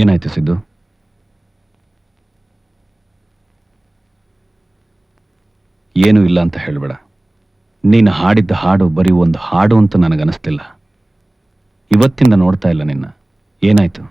ಏನಾಯ್ತು ಸಿದ್ದು? ಏನೂ ಇಲ್ಲ ಅಂತ ಹೇಳಬೇಡ. ನೀನು ಹಾಡಿದ್ದ ಹಾಡು ಬರೀ ಒಂದು ಹಾಡು ಅಂತ ನನಗನಿಸ್ತಿಲ್ಲ. ಇವತ್ತಿಂದ ನೋಡ್ತಾ ಇಲ್ಲ ನಿನ್ನ. ಏನಾಯ್ತು?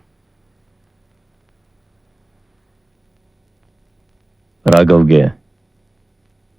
ರಾಘವ್ಗೆ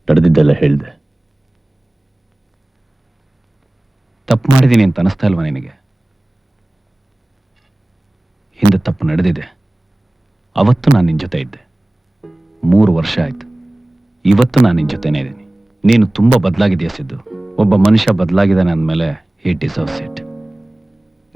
ನಡೆದಿದ್ದೆಲ್ಲ ಹೇಳಿದೆ. ತಪ್ಪು ಮಾಡಿದ್ದೀನಿ ಅಂತ ಅನಿಸ್ತಾ ಇಲ್ವಾ ನಿನಗೆ ಹಿಂದೆ ತಪ್ಪು ನಡೆದಿದೆ. ಅವತ್ತು ನಾನು ನಿನ್ನ ಜೊತೆ ಇದ್ದೆ. ಮೂರು ವರ್ಷ ಆಯ್ತು. ಇವತ್ತು ನಾನು ನಿನ್ನ ಜೊತೆನೇ ಇದ್ದೀನಿ. ನೀನು ತುಂಬ ಬದಲಾಗಿದೆಯಾ ಸಿದ್ದು? ಒಬ್ಬ ಮನುಷ್ಯ ಬದಲಾಗಿದ್ದಾನೆ ಅಂದಮೇಲೆ ಹಿ ಡಿಸರ್ವ್ಸ್ ಇಟ್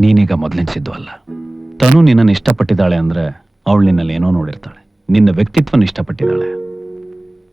ನೀನೀಗ ಮೊದಲಿನ ಸಿದ್ದು ಅಲ್ಲ. ತನು ನಿನ್ನನ್ನು ಇಷ್ಟಪಟ್ಟಿದ್ದಾಳೆ ಅಂದ್ರೆ ಅವಳು ನಿನ್ನಲ್ಲಿ ಏನೋ ನೋಡಿರ್ತಾಳೆ. ನಿನ್ನ ವ್ಯಕ್ತಿತ್ವನ ಇಷ್ಟಪಟ್ಟಿದ್ದಾಳೆ.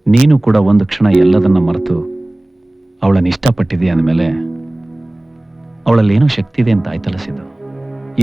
ನೀನು ಕೂಡ ಒಂದು ಕ್ಷಣ ಎಲ್ಲದನ್ನ ಮರೆತು ಅವಳನ್ನು ಇಷ್ಟಪಟ್ಟಿದೆಯಾ ಅಂದಮೇಲೆ ಅವಳಲ್ಲಿ ಏನೋ ಶಕ್ತಿ ಇದೆ ಅಂತ ಆಯ್ತಲ್ಲ ಸಿದ್ದು?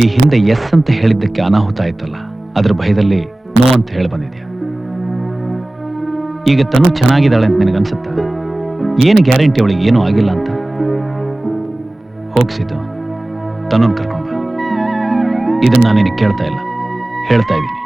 ಈ ಹಿಂದೆ ಎಸ್ ಅಂತ ಹೇಳಿದ್ದಕ್ಕೆ ಅನಾಹುತ ಆಯ್ತಲ್ಲ, ಅದ್ರ ಭಯದಲ್ಲಿ ನೋ ಅಂತ ಹೇಳಿ ಬಂದಿದ್ಯಾ? ಈಗ ತನು ಚೆನ್ನಾಗಿದ್ದಾಳೆ ಅಂತ ನಿನಗನ್ಸುತ್ತಾ ಏನು ಗ್ಯಾರಂಟಿ ಅವಳಿಗೆ ಏನೂ ಆಗಿಲ್ಲ ಅಂತ? ಹೋಗ್ಸಿದ್ದು ತನು ಕರ್ಕೊಂಡು ಇದನ್ನ ನಾನು ನಿನಗೆ ಕೇಳ್ತಾ ಇಲ್ಲ, ಹೇಳ್ತಾ ಇದ್ದೀನಿ.